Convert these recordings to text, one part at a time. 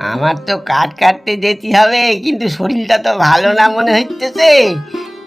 আমার তো কাঠ কাটতে যেতে হবে, কিন্তু শরীরটা তো ভালো না মনে হইতেছে।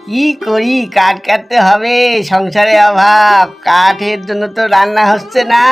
কি করি, কাঠ কাটতে হবে, সংসারে অভাব, কাঠের জন্য তো রান্না হচ্ছে না।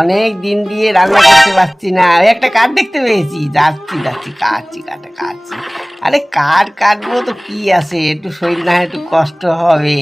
অনেক দিন দিয়ে রান্না করতে পারছি না। ওই একটা কাঠ দেখতে পেয়েছি, যাচ্ছি যাচ্ছি, কাটছি কাটে কাটছি। আরে কাঠ কাটবো তো কি আছে? একটু শরীর না একটু কষ্ট হবে।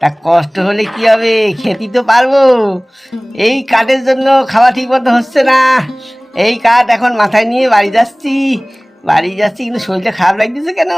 তা কষ্ট হলে কি হবে? খেতে তো পারব। এই কাঠের জন্য খাওয়া ঠিক মতো হচ্ছে না। এই কাঠ এখন মাথায় নিয়ে বাড়ি যাচ্ছি। বাড়ি যাচ্ছি, কিন্তু শরীরটা খারাপ লাগতেছে কেন?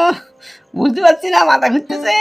বুঝতে পারছি না, মাথা ঘুরতেছে।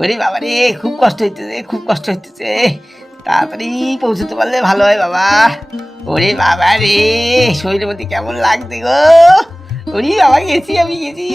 ওরে বাবা রে খুব কষ্ট হইতেছে, খুব কষ্ট হইতেছে। তাড়াতাড়ি পৌঁছতে পারলে ভালো হয় বাবা। ওরে বাবা রে শরীরের মধ্যে কেমন লাগছে গো? ওরে বাবা, গেছি আমি, গেছি।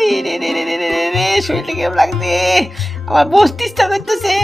রে রে রে রে রে রে রে, শরীরটা কেমন লাগছে? আমার বস্তি ইচ্ছা করতেছে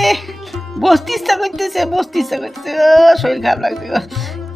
বসতে ইচ্ছা করতেছে বসতে ইচ্ছা করতেছে শরীর খারাপ লাগছে গো।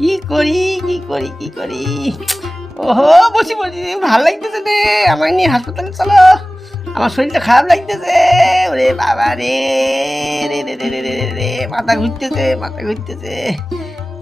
কি করি কি করি কি করি? ওহো বসি বসি ভালো লাগতেছে রে। আমার নিয়ে হাসপাতালে চলো। আমার শরীরটা খারাপ লাগতেছে। ওরে বাবা রে রে রে রে রে রে মাথা ঘুরতেছে মাথা ঘুরতেছে।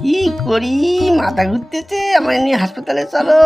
কি করি মাথা ঘুরতেছে। আমার নিয়ে হাসপাতালে চলো।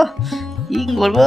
কি করব?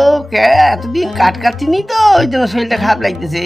এতদিন কাট কাটছিনি তো ওই জন্য শরীরটা খারাপ লাগতেছে।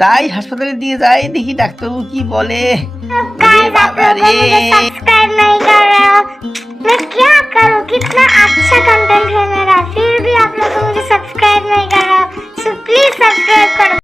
যাই হাসপাতালে দিয়ে যাই দেখি ডাক্তারবাবু কি বলে।